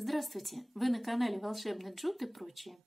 Здравствуйте! Вы на канале Волшебный Джут и прочее.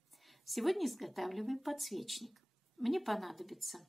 Сегодня изготавливаем подсвечник. Мне понадобится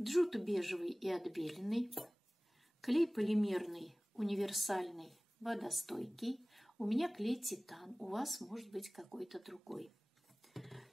джут бежевый и отбеленный, клей полимерный, универсальный, водостойкий. У меня клей титан, у вас может быть какой-то другой.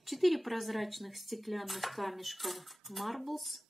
Четыре прозрачных стеклянных камешка Marbles,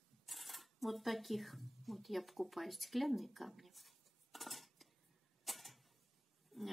вот таких. Вот я покупаю стеклянные камни.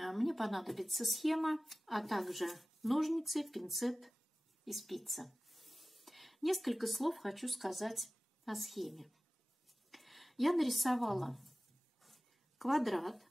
А, мне понадобится схема, а также ножницы, пинцет и спица. Несколько слов хочу сказать о схеме. Я нарисовала квадрат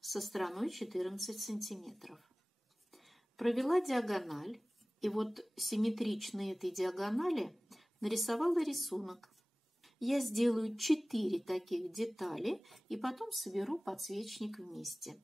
со стороной 14 сантиметров. Провела диагональ, и вот симметрично этой диагонали нарисовала рисунок. Я сделаю 4 таких детали и потом соберу подсвечник вместе.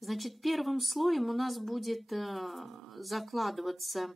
Значит, первым слоем у нас будет э, закладываться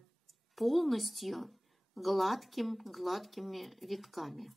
полностью гладким, гладкими витками.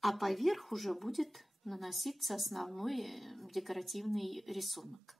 А поверх уже будет наноситься основной э, декоративный рисунок.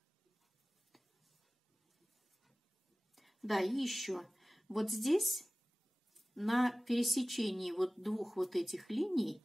Да, и еще. Вот здесь на пересечении вот двух вот этих линий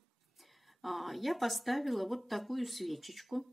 а, я поставила вот такую свечечку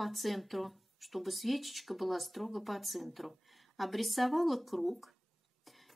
по центру, чтобы свечечка была строго по центру. Обрисовала круг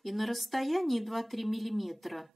и на расстоянии 2-3 миллиметра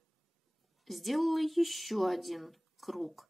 сделала еще один круг,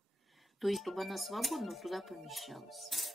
то есть чтобы она свободно туда помещалась.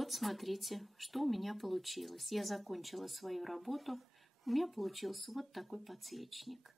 Вот смотрите, что у меня получилось. Я закончила свою работу. У меня получился вот такой подсвечник.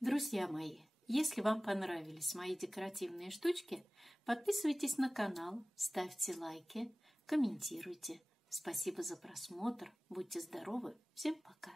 Друзья мои, если вам понравились мои декоративные штучки, подписывайтесь на канал, ставьте лайки, комментируйте. Спасибо за просмотр. Будьте здоровы. Всем пока.